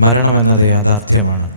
മരണമെന്നത് യാഥാർത്ഥ്യമാണ്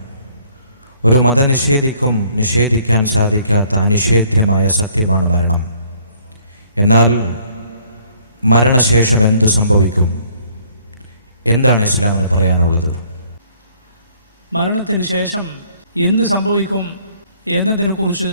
ഒരു മതനിഷേധിക്കും നിഷേധിക്കാൻ സാധിക്കാത്ത അനിഷേധ്യമായ സത്യമാണ് മരണം എന്നാൽ മരണശേഷം എന്തു സംഭവിക്കും എന്താണ് ഇസ്ലാമിന് പറയാനുള്ളത് മരണത്തിന് ശേഷം എന്ത് സംഭവിക്കും എന്നതിനെക്കുറിച്ച്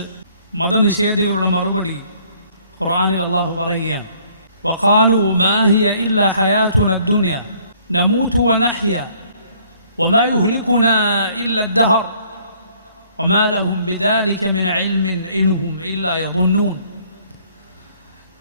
മതനിഷേധികളുടെ മറുപടി ഖുർആനിൽ അള്ളാഹു പറയുകയാണ് وقالوا ما هي إلا حياتنا الدنيا نموت ونحيا وما يهلكنا إلا الدهر وما لهم بذلك من علم إنهم إلا يظنون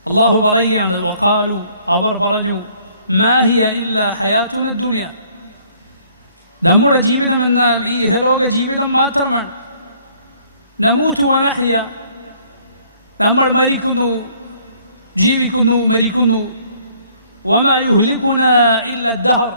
അള്ളാഹു പറയുകയാണ് വക്കാലു അവർ പറഞ്ഞു മാഹിയ ഇല്ല ഹയാത്തുന ദുനിയ നമ്മുടെ ജീവിതം എന്നാൽ ഈ ഇഹലോക ജീവിതം മാത്രമാണ് നമൂച്ചു വനഹിയ നമ്മൾ മരിക്കുന്നു ജീവിക്കുന്നു മരിക്കുന്നു വമയുഹ്ലിക്കുന ഇല്ല ദഹർ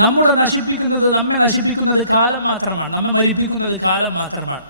നമ്മുടെ നശിപ്പിക്കുന്നത് നമ്മെ നശിപ്പിക്കുന്നത് കാലം മാത്രമാണ്. നമ്മെ മരിപ്പിക്കുന്നത് കാലം മാത്രമാണ്.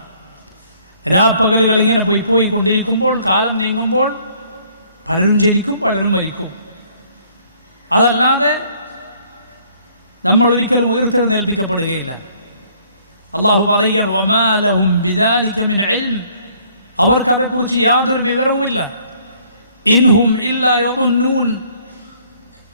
രാപ്പകലുകൾ ഇങ്ങനെ പോയി പോയി കൊണ്ടിരിക്കുമ്പോൾ കാലം നീങ്ങുമ്പോൾ പലരും ജനിക്കും പലരും മരിക്കും. അതല്ലാതെ നമ്മൾ ഒരിക്കലും ഉയർത്തെഴുന്നേൽപ്പിക്കപ്പെടുകയില്ല. അള്ളാഹു പറയുകയാണ് വമാലഹും ബിദാലിക മിൻ ഇൽം. അവർക്കതേക്കുറിച്ച് യാതൊരു വിവരവുമില്ല. ഇൻഹും ഇല്ല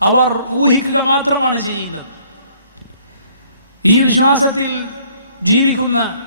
അവർ ഊഹിക്കുക മാത്രമാണ് ചെയ്യുന്നത്. ഈ വിശ്വാസത്തിൽ ജീവിക്കുന്ന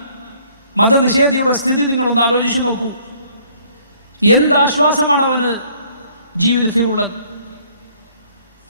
മതനിഷേധിയുടെ സ്ഥിതി നിങ്ങളൊന്ന് ആലോചിച്ചു നോക്കൂ. എന്താശ്വാസമാണ് അവന് ജീവിതത്തിലുള്ളത്?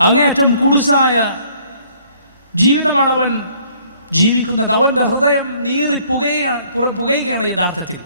അങ്ങേയറ്റം കുടുസായ ജീവിതമാണ് അവൻ ജീവിക്കുന്നത്. അവന്റെ ഹൃദയം നീറി പുകയാണ് പുകയുകയാണ് യഥാർത്ഥത്തിൽ.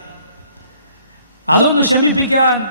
അതൊന്ന് ശമിപ്പിക്കാൻ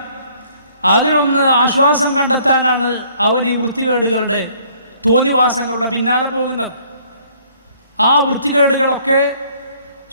അതിനൊന്ന് ആശ്വാസം കണ്ടെത്താനാണ് അവൻ ഈ വൃത്തികേടുകളുടെ തോന്നിവാസങ്ങളുടെ പിന്നാലെ പോകുന്നത്. ആ വൃത്തികേടുകളൊക്കെ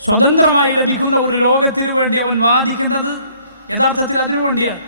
സ്വതന്ത്രമായി ലഭിക്കുന്ന ഒരു ലോകത്തിനു വേണ്ടി അവൻ വാദിക്കുന്നത് യഥാർത്ഥത്തിൽ അതിനു വേണ്ടിയാണ്.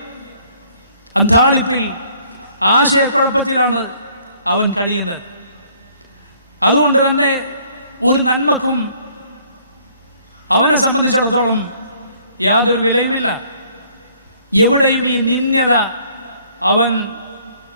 അന്താളിപ്പിൽ ആശയക്കുഴപ്പത്തിലാണ് അവൻ കഴിയുന്നത്. അതുകൊണ്ട് തന്നെ ഒരു നന്മക്കും അവനെ സംബന്ധിച്ചിടത്തോളം യാതൊരു വിലയുമില്ല. എവിടെയും ഈ നിന്ദ്യത അവൻ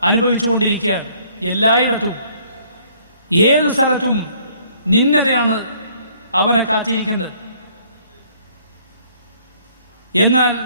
അനുഭവിച്ചുകൊണ്ടിരിക്കുകയാണ്. എല്ലായിടത്തും ഏത് സ്ഥലത്തും നിന്യതയാണ് അവനെ കാത്തിരിക്കുന്നത് എന്നാൽ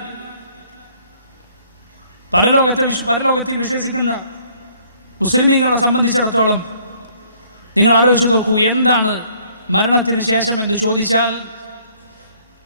പരലോകത്തെ വിശ്വ പരലോകത്തിൽ വിശ്വസിക്കുന്ന മുസ്ലിമീങ്ങളെ സംബന്ധിച്ചിടത്തോളം നിങ്ങൾ ആലോചിച്ചു നോക്കൂ എന്താണ് മരണത്തിന് ശേഷം എന്ന് ചോദിച്ചാൽ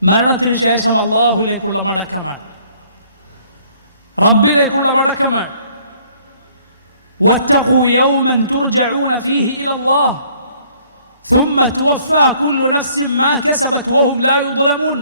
മരണത്തിന് ശേഷം അള്ളാഹുലേക്കുള്ള മടക്കമാണ് റബ്ബിലേക്കുള്ള മടക്കമാണ് واتقوا يوما ترجعون فيه الى الله ثم توفى كل نفس ما كسبت وهم لا يظلمون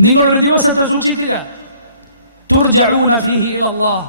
നിങ്ങൾ ഒരു ദിവസത്തെ സൂക്ഷിക്കുക തുർജഊന ഫീഹി ഇലല്ലാഹ്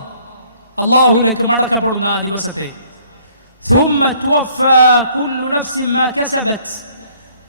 അള്ളാഹുലേക്ക് മടക്കപ്പെടുന്ന ആ ദിവസത്തെ ثم توفى كل نفس ما كسبت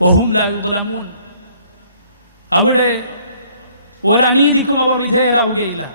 وهم لا يظلمون അവിടെ ഒരനീതിക്കും അവർ വിധേയരാവുകയില്ല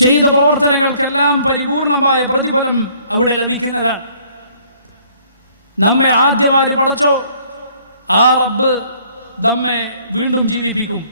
ചെയ്ത പ്രവർത്തനങ്ങൾക്കെല്ലാം പരിപൂർണമായ പ്രതിഫലം അവിടെ ലഭിക്കുന്നതാണ് നമ്മെ ആദ്യമാര് പടച്ചോ ആ റബ്ബ് നമ്മെ വീണ്ടും ജീവിപ്പിക്കും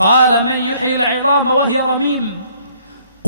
قال من يحيي العظام وهي رميم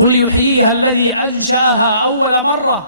قل يحييها الذي أنشأها أول مرة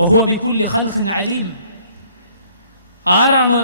وهو بكل خلق عليم ആരാണ്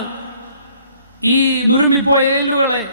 ഈ നുരുമ്പിപ്പോയ എല്ലുകളെ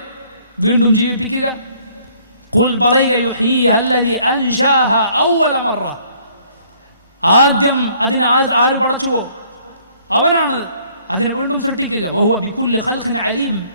വീണ്ടും ജീവിപ്പിക്കുക ഖുൽ പറയുക യുഹീഹ അല്ലദി അൻശാഹ അവ്വല മറ ആദ്യം അതിന് ആര് പടച്ചുവോ? അവനാണ്. അതിനെ വീണ്ടും സൃഷ്ടിക്കുക. വഹുവ ബിക്കുല്ലി ഖൽഖിൻ അലീം.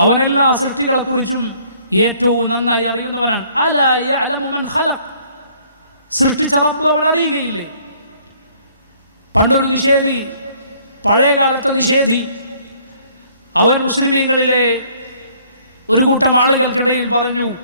അവനെല്ലാ സൃഷ്ടികളെ കുറിച്ചും ഏറ്റവും നന്നായി അറിയുന്നവനാണ്. അല യഅലമു മൻ ഖലഖ്. അവൻ അറിയുകയില്ലേ? പണ്ടൊരു നിഷേധി പഴയകാലത്തെ നിഷേധി. അവൻ മുസ്ലിമീങ്ങളിലെ ഒരു കൂട്ടം ആളുകൾക്കിടയിൽ പറഞ്ഞു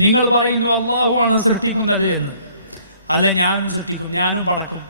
നിങ്ങൾ പറയുന്നു അള്ളാഹു ആണ് സൃഷ്ടിക്കുന്നത് എന്ന്. അല്ല ഞാനും സൃഷ്ടിക്കും ഞാനും പടക്കും.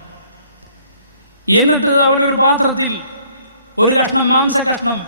എന്നിട്ട് അവൻ ഒരു പാത്രത്തിൽ ഒരു കഷ്ണം മാംസ കഷ്ണം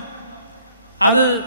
അത്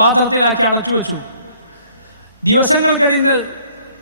പാത്രത്തിലാക്കി അടച്ചു വെച്ചു. ദിവസങ്ങൾ കഴിഞ്ഞ്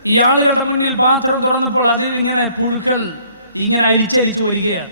ഈ ആളുകളുടെ മുന്നിൽ പാത്രം തുറന്നപ്പോൾ അതിൽ ഇങ്ങനെ പുഴുക്കൾ ഇങ്ങനെ അരിച്ചരിച്ചു വരികയാണ്.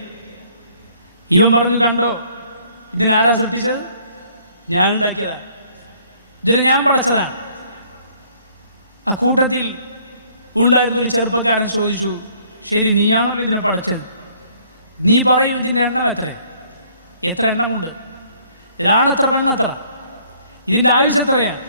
ഇവൻ പറഞ്ഞു കണ്ടോ ഇതിനാരാ സൃഷ്ടിച്ചത്? ഞാൻ ഉണ്ടാക്കിയതാണ് ഇതിനെ ഞാൻ പടച്ചതാണ്. അക്കൂട്ടത്തിൽ ഉണ്ടായിരുന്ന ഒരു ചെറുപ്പക്കാരൻ ചോദിച്ചു ശരി നീയാണല്ലോ ഇതിനെ പഠിച്ചത്? നീ പറയൂ ഇതിന്റെ എണ്ണം എത്ര എത്ര എണ്ണമുണ്ട്? ഇതാണെത്ര പെണ്ണെത്ര ഇതിന്റെ ആയുസ് എത്രയാണ്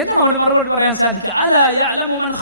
എന്താണ് അവന് മറുപടി പറയാൻ സാധിക്കുക? അല മൻ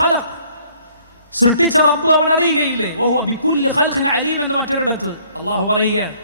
സൃഷ്ടിച്ച റബ്ബ് അവൻ അറിയുകയില്ലേ? ഓഹു ബിക്കുല്ലി അലീം എന്ന് മറ്റൊരിടത്ത് അള്ളാഹു പറയുകയാണ്.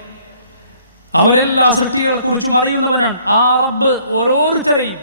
അവരെല്ലാ സൃഷ്ടികളെ കുറിച്ചും അറിയുന്നവനാണ് ആ റബ്ബ് ഓരോരുത്തരെയും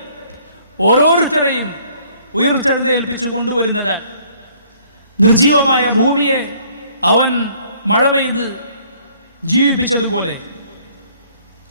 ഓരോരുത്തരെയും ഉയർത്തെഴുന്നേൽപ്പിച്ചു കൊണ്ടുവരുന്നതാണ് നിർജീവമായ ഭൂമിയെ അവൻ മഴ പെയ്ത് ജീവിപ്പിച്ചതുപോലെ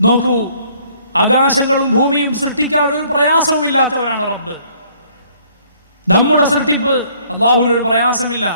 നോക്കൂ ആകാശങ്ങളും ഭൂമിയും സൃഷ്ടിക്കാൻ ഒരു പ്രയാസവുമില്ലാത്തവനാണ് റബ്ബ് നമ്മുടെ സൃഷ്ടിപ്പ് അള്ളാഹുവിന് ഒരു പ്രയാസമില്ല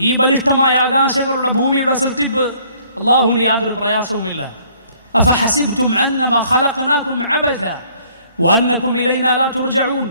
ഈ ബലിഷ്ഠമായ ആകാശങ്ങളുടെ ഭൂമിയുടെ സൃഷ്ടിപ്പ് അള്ളാഹുവിന് യാതൊരു പ്രയാസവുമില്ല أفحسبتم أنما خلقناكم عبثا وأنكم إلينا لا ترجعون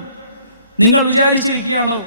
നിങ്ങൾ വിചാരിച്ചിരിക്കുകയാണോ?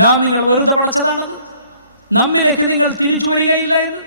നാം നിങ്ങൾ വെറുതെ പടച്ചതാണെന്ന് നമ്മിലേക്ക് നിങ്ങൾ തിരിച്ചു വരികയില്ല എന്ന്.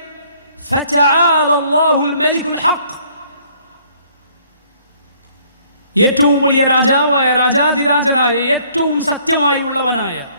ഏറ്റവും വലിയ രാജാവായ രാജാതിരാജനായ ഏറ്റവും സത്യമായി ഉള്ളവനായ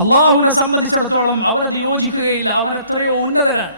അള്ളാഹുവിനെ സംബന്ധിച്ചിടത്തോളം അവനത് യോജിക്കുകയില്ല. അവൻ എത്രയോ ഉന്നതനാണ്.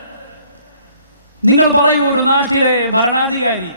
നിങ്ങൾ പറയൂ ഒരു നാട്ടിലെ ഭരണാധികാരി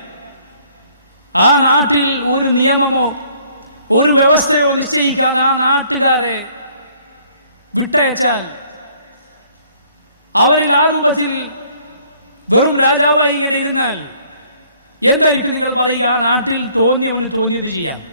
ആ നാട്ടിൽ ഒരു നിയമമോ ഒരു വ്യവസ്ഥയോ നിശ്ചയിക്കാതെ ആ നാട്ടുകാരെ വിട്ടയച്ചാൽ അവരിൽ ആ രൂപത്തിൽ വെറും രാജാവായി ഇങ്ങനെ ഇരുന്നാൽ എന്തായിരിക്കും നിങ്ങൾ പറയുക? ആ നാട്ടിൽ തോന്നിയവന് തോന്നിയത് ചെയ്യാം.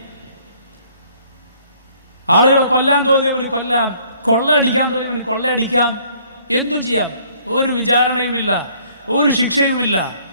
ആളുകളെ കൊല്ലാൻ തോന്നിയവന് കൊല്ലാം കൊള്ളയടിക്കാൻ തോന്നിയവന് കൊള്ളയടിക്കാം. എന്തു ചെയ്യാം? ഒരു വിചാരണയുമില്ല ഒരു ശിക്ഷയുമില്ല.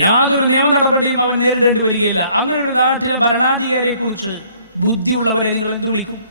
യാതൊരു നിയമ നടപടിയും അവൻ നേരിടേണ്ടി വരികയില്ല. അങ്ങനെ ഒരു നാട്ടിലെ ഭരണാധികാരിയെ കുറിച്ച് ബുദ്ധിയുള്ളവരെ നിങ്ങൾ എന്തു വിളിക്കും?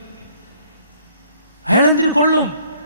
അയാൾ എന്തിനു കൊള്ളും?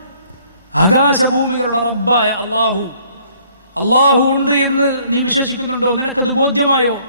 ആകാശഭൂമികളുടെ റബ്ബായ അള്ളാഹു അള്ളാഹു ഉണ്ട് എന്ന് നീ വിശ്വസിക്കുന്നുണ്ടോ? നിനക്കത് ബോധ്യമായോ?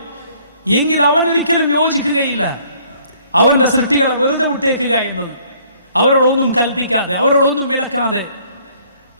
എങ്കിൽ അവൻ ഒരിക്കലും യോജിക്കുകയില്ല. അവന്റെ സൃഷ്ടികളെ വെറുതെ വിട്ടേക്കുക എന്നത് അവരോടൊന്നും കൽപ്പിക്കാതെ അവരോടൊന്നും വിലക്കാതെ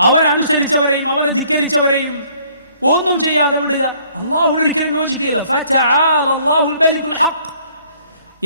അവനനുസരിച്ചവരെയും അവനെ ധിക്കരിച്ചവരെയും ഒന്നും ചെയ്യാതെ വിടുക. അള്ളാഹുവിന് ഒരിക്കലും യോജിക്കുകയില്ല.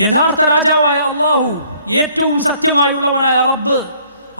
യഥാർത്ഥ രാജാവായ അള്ളാഹു ഏറ്റവും സത്യമായുള്ളവനായ റബ്ബ്.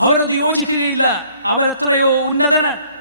അവനത് യോജിക്കുകയില്ല. അവരെത്രയോ ഉന്നതന്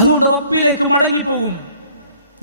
അതുകൊണ്ട് റബ്ബിലേക്ക് മടങ്ങിപ്പോകും.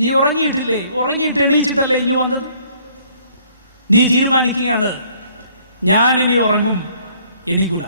നീ ഉറങ്ങിയിട്ടില്ലേ? ഉറങ്ങിയിട്ട് എണീച്ചിട്ടല്ലേ ഇനി വന്നത്? നീ തീരുമാനിക്കുകയാണ്. ഞാനിനി ഉറങ്ങും. എണീക്കൂല.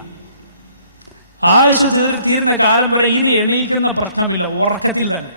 ആയുഷ് തീർ തീരുന്ന കാലം വരെ ഇനി എണീക്കുന്ന പ്രശ്നമില്ല ഉറക്കത്തിൽ തന്നെ.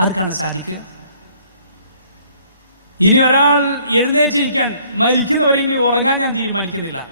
ആർക്കാണ് സാധിക്കുക? ഇനി ഒരാൾ എഴുന്നേറ്റിരിക്കാൻ മരിക്കുന്നവരെ ഇനി ഉറങ്ങാൻ ഞാൻ തീരുമാനിക്കുന്നില്ല.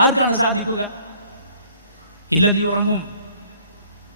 ആർക്കാണ് സാധിക്കുക? ഇല്ല നീ ഉറങ്ങും.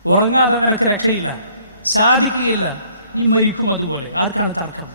ഉറങ്ങാതെ നിനക്ക് രക്ഷയില്ല. സാധിക്കുകയില്ല നീ മരിക്കും അതുപോലെ. ആർക്കാണ് തർക്കം?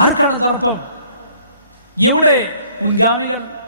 ആർക്കാണ് തർപ്പം എവിടെ? മുൻഗാമികൾ?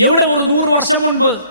എവിടെ ഒരു നൂറ് വർഷം മുൻപ്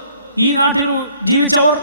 ഈ നാട്ടിൽ ജീവിച്ചവർ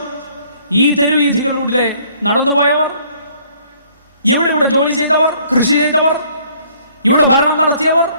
ഈ തെരുവീഥികളിലൂടെ നടന്നുപോയവർ എവിടെ ഇവിടെ ജോലി ചെയ്തവർ കൃഷി ചെയ്തവർ ഇവിടെ ഭരണം നടത്തിയവർ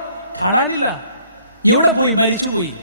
കാണാനില്ല. എവിടെ പോയി? മരിച്ചുപോയി.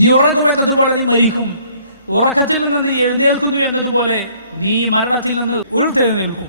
നീ ഉറങ്ങും എന്നതുപോലെ നീ മരിക്കും. ഉറക്കത്തിൽ നിന്ന് നീ എഴുന്നേൽക്കുന്നു എന്നതുപോലെ നീ മരണത്തിൽ നിന്ന് ഉയർത്തെഴുന്നേൽക്കും.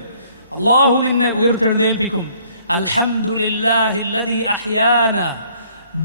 അള്ളാഹു നിന്നെ ഉയർത്തെഴുന്നേൽപ്പിക്കും. അൽഹമുല്ലാഹില്ലദീ അഹ്യാന.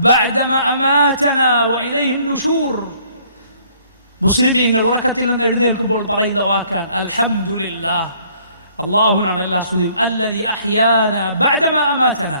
بعدما أماتنا وإليه النشور മുസ്ലിമീങ്ങൾ ഉറക്കത്തിൽ നിന്ന് എഴുന്നേൽക്കുമ്പോൾ പറയുന്ന വാക്കാണ് അൽഹംദുലില്ലാ അള്ളാഹുനാണ് എല്ലാ സ്തുതിയും അല്ലതി അഹ്യാന ബഅദമ അമാതന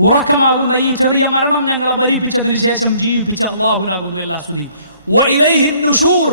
ഉറക്കമാകുന്ന ഈ ചെറിയ മരണം ഞങ്ങളെ ഭരിപ്പിച്ചതിന് ശേഷം ജീവിപ്പിച്ച അള്ളാഹുനാകുന്നു എല്ലാ സ്തുതിയും വഇലൈഹിൻ നുശൂർ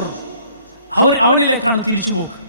അവർ അവനിലേക്കാണ് തിരിച്ചുപോക്ക്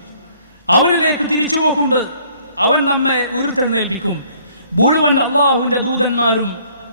അവനിലേക്ക് തിരിച്ചുപോക്കുണ്ട് അവൻ നമ്മെ ഉയർത്തെഴുന്നേൽപ്പിക്കും മുഴുവൻ അള്ളാഹുവിന്റെ ദൂതന്മാരും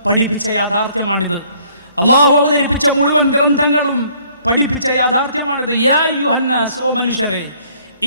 പഠിപ്പിച്ച യാഥാർത്ഥ്യമാണിത് അള്ളാഹു അവതരിപ്പിച്ച മുഴുവൻ ഗ്രന്ഥങ്ങളും പഠിപ്പിച്ച യാഥാർത്ഥ്യമാണിത് യാ അയ്യുഹന്നാസ് ഓ മനുഷ്യരെ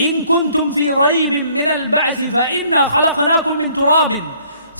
ഇൻ കുന്തും ഫീ റൈബിൻ മിനൽ ബഅസി ഫഇന്നാ ഖലഖനാകും മിൻ തുറാബിൻ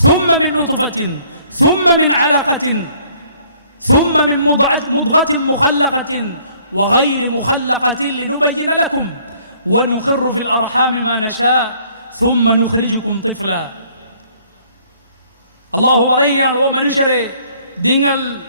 ثم من نطفة ثم من علقة ثم من مضغة مضغة مخلقة وغير مخلقة لنبين لكم ونقر في الأرحام ما نشاء ثم نخرجكم طفلا അള്ളാഹു പറയുകയാണ് ഓ മനുഷ്യരെ നിങ്ങൾ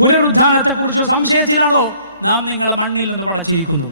പുനരുദ്ധാനത്തെക്കുറിച്ച് സംശയത്തിലാണോ? നാം നിങ്ങളെ മണ്ണിൽ നിന്ന് പടച്ചിരിക്കുന്നു.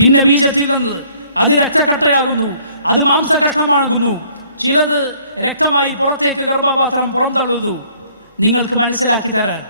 പിന്നെ ബീജത്തിൽ നിന്ന് അത് രക്തക്കട്ടയാകുന്നു അത് മാംസകഷ്ണമാകുന്നു. ചിലത് രക്തമായി പുറത്തേക്ക് ഗർഭപാത്രം പുറം തള്ളുന്നു. നിങ്ങൾക്ക് മനസ്സിലാക്കി തരാൻ.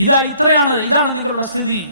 ഇതാ ഇത്രയാണ് ഇതാണ് നിങ്ങളുടെ സ്ഥിതി.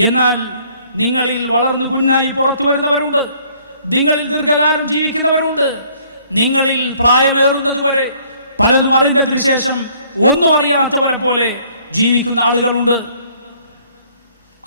എന്നാൽ നിങ്ങളിൽ വളർന്നു കുഞ്ഞായി പുറത്തു വരുന്നവരുണ്ട്. നിങ്ങളിൽ ദീർഘകാലം ജീവിക്കുന്നവരുണ്ട്. നിങ്ങളിൽ പ്രായമേറുന്നതുവരെ പലതും അറിഞ്ഞതിനു ശേഷം ഒന്നും അറിയാത്തവരെ പോലെ ജീവിക്കുന്ന ആളുകളുണ്ട്.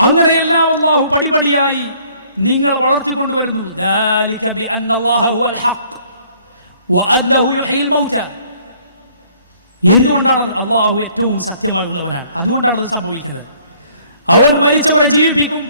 അങ്ങനെയെല്ലാം അള്ളാഹു പടിപടിയായി നിങ്ങളെ വളർത്തിക്കൊണ്ടുവരുന്നു എന്തുകൊണ്ടാണത് അള്ളാഹു ഏറ്റവും സത്യമായി ഉള്ളവനാണ് അത് സംഭവിക്കുന്നത്. അവൻ മരിച്ചവരെ ജീവിപ്പിക്കും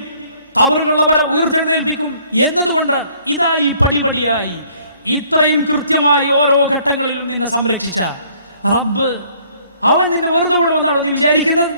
കബറിലുള്ളവരെ ഉയർത്തെഴുന്നേൽപ്പിക്കും എന്നതുകൊണ്ട് ഇതായി പടിപടിയായി ഇത്രയും കൃത്യമായി ഓരോ ഘട്ടങ്ങളിലും നിന്നെ സംരക്ഷിച്ച റബ്ബ് അവൻ നിന്നെ വെറുതെ വിടുമെന്നാണോ നീ വിചാരിക്കുന്നത്?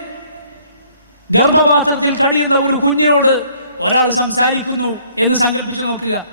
ഗർഭപാത്രത്തിൽ കടിയുന്ന ഒരു കുഞ്ഞിനോട് ഒരാൾ സംസാരിക്കുന്നു എന്ന് സങ്കല്പിച്ചു നോക്കുക.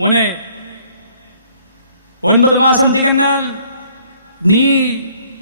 മോനെ ഒൻപത് മാസം തികഞ്ഞാൽ നീ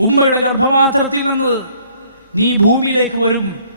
ഉമ്മയുടെ ഗർഭപാത്രത്തിൽ നിന്ന് നീ ഭൂമിയിലേക്ക് വരും.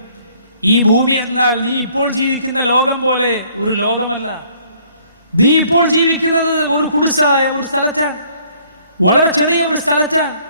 ഈ ഭൂമി എന്നാൽ നീ ഇപ്പോൾ ജീവിക്കുന്ന ലോകം പോലെ ഒരു ലോകമല്ല. നീ ഇപ്പോൾ ജീവിക്കുന്നത് ഒരു കുടിസായ ഒരു സ്ഥലത്താണ്. വളരെ ചെറിയ ഒരു സ്ഥലത്താണ്.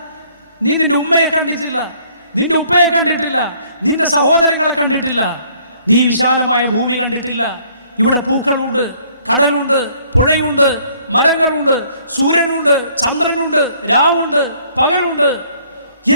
നീ നിന്റെ ഉമ്മയെ കണ്ടിട്ടില്ല. നിന്റെ ഉപ്പയെ കണ്ടിട്ടില്ല. നിന്റെ സഹോദരങ്ങളെ കണ്ടിട്ടില്ല. നീ വിശാലമായ ഭൂമി കണ്ടിട്ടില്ല. ഇവിടെ പൂക്കളുണ്ട് കടലുണ്ട് പുഴയുണ്ട് മരങ്ങളുണ്ട് സൂര്യനുണ്ട് ചന്ദ്രനുണ്ട് രാവുണ്ട് പകലുണ്ട്.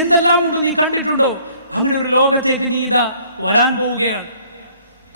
എന്തെല്ലാം ഉണ്ട് നീ കണ്ടിട്ടുണ്ടോ? അങ്ങനെ ഒരു ലോകത്തേക്ക് നീ ഇതാ വരാൻ പോവുകയാണ്.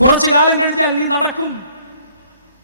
കുറച്ചു കാലം കഴിഞ്ഞാൽ നീ നടക്കും.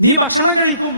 നീ ഭക്ഷണം കഴിക്കും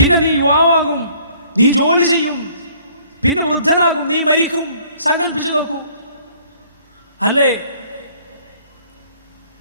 പിന്നെ നീ യുവാവാകും നീ ജോലി ചെയ്യും പിന്നെ വൃദ്ധനാകും നീ മരിക്കും. സങ്കല്പിച്ചു നോക്കൂ. അല്ലേ?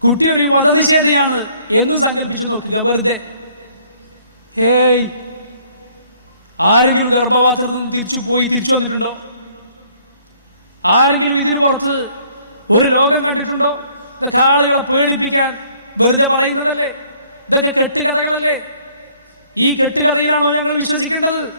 കുട്ടി ഒരു വധനിഷേധയാണ് എന്നും സങ്കല്പിച്ചു നോക്കുക വെറുതെ. ഹേയ് ആരെങ്കിലും ഗർഭപാത്രത്തിൽ നിന്ന് തിരിച്ചു പോയി തിരിച്ചു വന്നിട്ടുണ്ടോ? ആരെങ്കിലും ഇതിനു പുറത്ത് ഒരു ലോകം കണ്ടിട്ടുണ്ടോ? ഇതൊക്കെ ആളുകളെ പേടിപ്പിക്കാൻ വെറുതെ പറയുന്നതല്ലേ? ഇതൊക്കെ കെട്ടുകഥകളല്ലേ? ഈ കെട്ടുകഥയിലാണോ ഞങ്ങൾ വിശ്വസിക്കേണ്ടത്?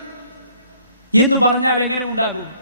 എന്ന് പറഞ്ഞാൽ എങ്ങനെ ഉണ്ടാകും?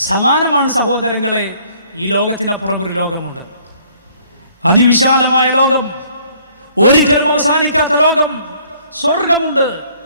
സമാനമാണ് സഹോദരങ്ങളെ ഈ ലോകത്തിനപ്പുറം ഒരു ലോകമുണ്ട്. അതിവിശാലമായ ലോകം ഒരിക്കലും അവസാനിക്കാത്ത ലോകം സ്വർഗമുണ്ട്.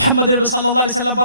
മുഹമ്മദ് നബി അലൈഹി വസല്ലം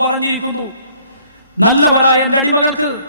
പറഞ്ഞിരിക്കുന്നു നല്ലവരായ എന്റെ അടിമകൾക്ക്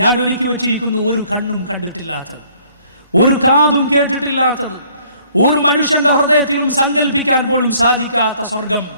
ഞാൻ ഒരുക്കി വച്ചിരിക്കുന്നു ഒരു കണ്ണും കണ്ടിട്ടില്ലാത്തത് ഒരു കാതും കേട്ടിട്ടില്ലാത്തത് ഒരു മനുഷ്യന്റെ ഹൃദയത്തിലും സങ്കല്പിക്കാൻ പോലും സാധിക്കാത്ത സ്വർഗം.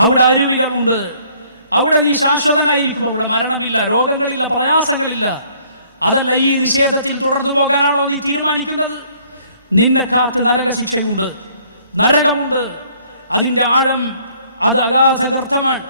അവിടെ അരുവികളുണ്ട് അവിടെ നീ ശാശ്വതനായിരിക്കും. അവിടെ മരണമില്ല രോഗങ്ങളില്ല പ്രയാസങ്ങളില്ല. അതല്ല ഈ നിഷേധത്തിൽ തുടർന്നു പോകാനാണോ നീ തീരുമാനിക്കുന്നത്? നിന്നെ കാത്ത് നരകശിക്ഷയുണ്ട്. നരകമുണ്ട്. അതിന്റെ ആഴം അത് അഗാധകർത്ഥമാണ്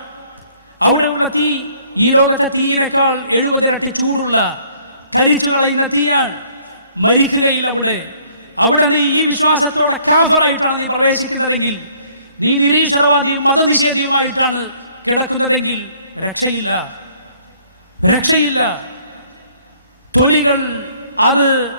അവിടെയുള്ള തീ ഈ ലോകത്തെ തീയിനേക്കാൾ എഴുപതിരട്ടി ചൂടുള്ള ധരിച്ചു കളയുന്ന തീയാണ്. മരിക്കുകയില്ല അവിടെ. അവിടെ നീ ഈ വിശ്വാസത്തോടെ കാഫറായിട്ടാണ് നീ പ്രവേശിക്കുന്നതെങ്കിൽ നീ നിരീശ്വരവാദിയും മതനിഷേധിയുമായിട്ടാണ് കിടക്കുന്നതെങ്കിൽ രക്ഷയില്ല. രക്ഷയില്ല. തൊലികൾ അത്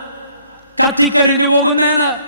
കത്തിക്കരിഞ്ഞു പോകുന്നതിന്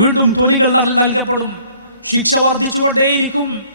വീണ്ടും തൊലികൾ നൽ- നൽകപ്പെടും. ശിക്ഷ വർദ്ധിച്ചുകൊണ്ടേയിരിക്കും.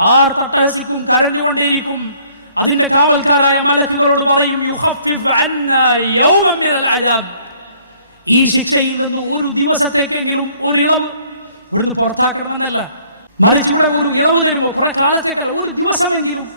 ആർ തട്ടഹസിക്കും കരഞ്ഞുകൊണ്ടേയിരിക്കും. അതിന്റെ കാവൽക്കാരായ മലക്കുകളോട് പറയും ഈ ശിക്ഷയിൽ നിന്ന് ഒരു ദിവസത്തേക്കെങ്കിലും ഒരു ഇളവ് ഇവിടുന്ന് പുറത്താക്കണമെന്നല്ല. മറിച്ച് ഇവിടെ ഒരു ഇളവ് തരുമോ? കുറെ കാലത്തേക്കല്ല ഒരു ദിവസമെങ്കിലും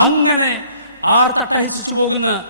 അങ്ങനെ ആർ തട്ടഹിച്ചു പോകുന്ന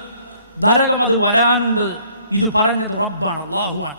നരകം അത് വരാനുണ്ട്. ഇത് പറഞ്ഞത് റബ്ബാണ് അള്ളാഹുവാണ്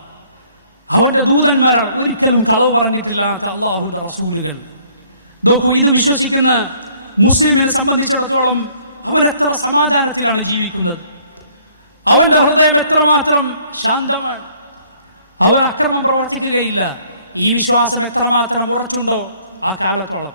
അവന്റെ ദൂതന്മാരാണ്. ഒരിക്കലും കളവ് പറഞ്ഞിട്ടില്ലാത്ത അള്ളാഹുവിന്റെ റസൂലുകൾ. നോക്കൂ ഇത് വിശ്വസിക്കുന്ന മുസ്ലിമിനെ സംബന്ധിച്ചിടത്തോളം അവൻ എത്ര സമാധാനത്തിലാണ് ജീവിക്കുന്നത്? അവന്റെ ഹൃദയം എത്രമാത്രം ശാന്തമാണ്. അവൻ അക്രമം പ്രവർത്തിക്കുകയില്ല. ഈ വിശ്വാസം എത്രമാത്രം ഉറച്ചുണ്ടോ ആ കാലത്തോളം.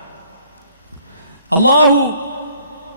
അള്ളാഹു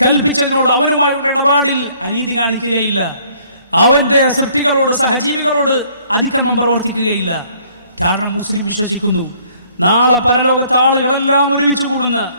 കൽപ്പിച്ചതിനോട് അവനുമായുള്ള ഇടപാടിൽ അനീതി കാണിക്കുകയില്ല. അവന്റെ സൃഷ്ടികളോട് സഹജീവികളോട് അതിക്രമം പ്രവർത്തിക്കുകയില്ല. കാരണം മുസ്ലിം വിശ്വസിക്കുന്നു നാളെ പരലോകത്ത് ആളുകളെല്ലാം ഒരുമിച്ച് കൂടുന്ന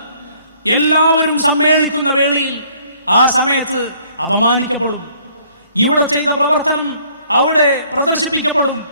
എല്ലാവരും സമ്മേളിക്കുന്ന വേളയിൽ ആ സമയത്ത് അപമാനിക്കപ്പെടും. ഇവിടെ ചെയ്ത പ്രവർത്തനം അവിടെ പ്രദർശിപ്പിക്കപ്പെടും.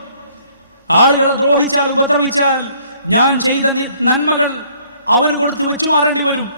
ആളുകളെ ദ്രോഹിച്ചാൽ ഉപദ്രവിച്ചാൽ ഞാൻ ചെയ്ത നന്മകൾ അവന് കൊടുത്തു വെച്ചു മാറേണ്ടി വരും.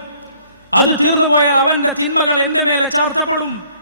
അത് തീർന്നു പോയാൽ അവന്റെ തിന്മകൾ എന്റെ മേലെ ചാർത്തപ്പെടും.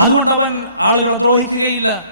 അതുകൊണ്ട് അവൻ ആളുകളെ ദ്രോഹിക്കുകയില്ല.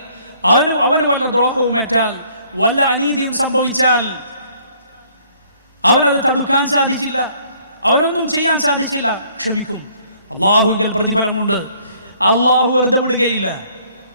അവന് അവന് വല്ല ദ്രോഹവും ഏറ്റാൽ വല്ല അനീതിയും സംഭവിച്ചാൽ അവനത് തടുക്കാൻ സാധിച്ചില്ല. അവനൊന്നും ചെയ്യാൻ സാധിച്ചില്ല. ക്ഷമിക്കും. അള്ളാഹുവിൽ പ്രതിഫലമുണ്ട്. അള്ളാഹു വെറുതെ വിടുകയില്ല.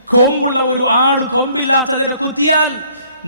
കൊമ്പുള്ള ഒരു ആട് കൊമ്പില്ലാത്തതിനെ കുത്തിയാൽ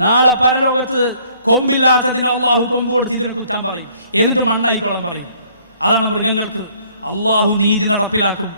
നാളെ പരലോകത്ത് കൊമ്പില്ലാത്തതിന് അള്ളാഹു കൊമ്പ് കൊടുത്ത് ഇതിനെ കുത്താൻ പറയും. എന്നിട്ട് മണ്ണായിക്കോളാൻ പറയും. അതാണ് മൃഗങ്ങൾക്ക് അള്ളാഹു നീതി നടപ്പിലാക്കും.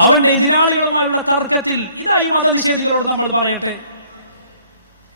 അവന്റെ എതിരാളികളുമായുള്ള തർക്കത്തിൽ ഇതായി മതനിഷേധികളോട് നമ്മൾ പറയട്ടെ.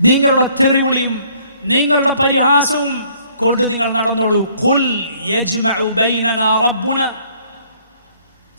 നിങ്ങളുടെ തെറിവിളിയും നിങ്ങളുടെ പരിഹാസവും കൊണ്ട് നിങ്ങൾ നടന്നോളൂ. ഖുൽ യജ്മഉ ബൈനനാ റബ്ബുന.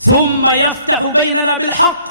ثم يفتح بيننا بالحق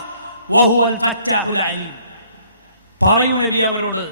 وهو الفتاح العليم പറയൂ നബി അവരോട്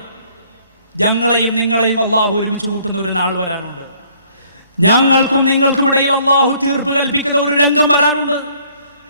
ഞങ്ങളെയും നിങ്ങളെയും അള്ളാഹു ഒരുമിച്ച് കൂട്ടുന്ന ഒരു നാൾ വരാനുണ്ട് ഞങ്ങൾക്കും നിങ്ങൾക്കും ഇടയിൽ അള്ളാഹു തീർപ്പ് കൽപ്പിക്കുന്ന ഒരു രംഗം വരാനുണ്ട്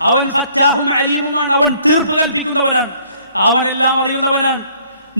അവൻ ഫറ്റാഹും അലീമുമാണ് അവൻ തീർപ്പ് കൽപ്പിക്കുന്നവനാണ് അവനെല്ലാം അറിയുന്നവനാണ്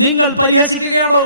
നിങ്ങൾ പരിഹസിക്കുകയാണോ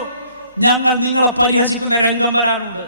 ഞങ്ങൾ നിങ്ങളെ പരിഹസിക്കുന്ന രംഗം വരാനുണ്ട്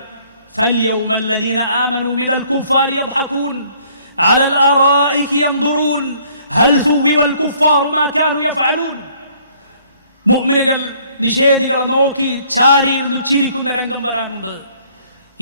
فاليوم الذين آمنوا من الكفار يضحكون على الآرائك ينظرون هل ثوب الكفار ما كانوا يفعلون മുഅ്മിനുകൾ നിഷേധികളെ നോക്കി ചാരിയിരുന്ന് ചിരിക്കുന്ന രംഗം വരാനുണ്ട്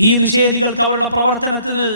ഈ നിഷേധികൾക്ക് അവരുടെ പ്രവർത്തനത്തിന്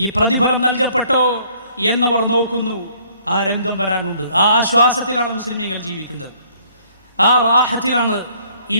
ഈ പ്രതിഫലം നൽകപ്പെട്ടോ എന്നവർ നോക്കുന്നു ആ രംഗം വരാനുണ്ട് ആ ആശ്വാസത്തിലാണ് മുസ്ലിമീങ്ങൾ ജീവിക്കുന്നത് ആ റാഹത്തിലാണ്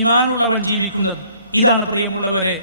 ഇമാനുള്ളവൻ ജീവിക്കുന്നത് ഇതാണ് പ്രിയമുള്ളവരെ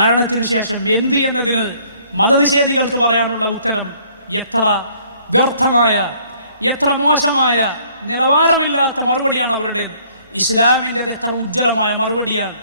മരണത്തിനു ശേഷം എന്ത് എന്നതിന് മതനിഷേധികൾക്ക് പറയാനുള്ള ഉത്തരം എത്ര വ്യർത്ഥമായ എത്ര മോശമായ നിലവാരമില്ലാത്ത മറുപടിയാണ് അവരുടെ ഇസ്ലാമിന്റെത് എത്ര ഉജ്ജ്വലമായ മറുപടിയാണ്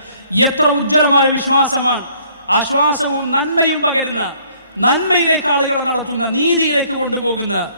എത്ര ഉജ്ജ്വലമായ വിശ്വാസമാണ്. ആശ്വാസവും നന്മയും പകരുന്ന നന്മയിലേക്ക് ആളുകളെ നടത്തുന്ന നീതിയിലേക്ക് കൊണ്ടുപോകുന്ന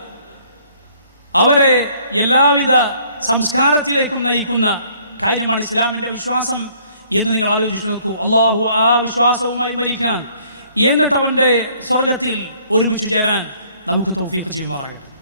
അവരെ എല്ലാവിധ സംസ്കാരത്തിലേക്കും നയിക്കുന്ന കാര്യമാണ് ഇസ്ലാമിന്റെ വിശ്വാസം എന്ന് നിങ്ങൾ ആലോചിച്ചു നോക്കൂ. അള്ളാഹു ആ വിശ്വാസവുമായി മരിക്കാൻ എന്നിട്ട് അവന്റെ സ്വർഗത്തിൽ ഒരുമിച്ച് ചേരാൻ നമുക്ക് തൗഫീഖ് ചെയ്യുമാറാകട്ടെ.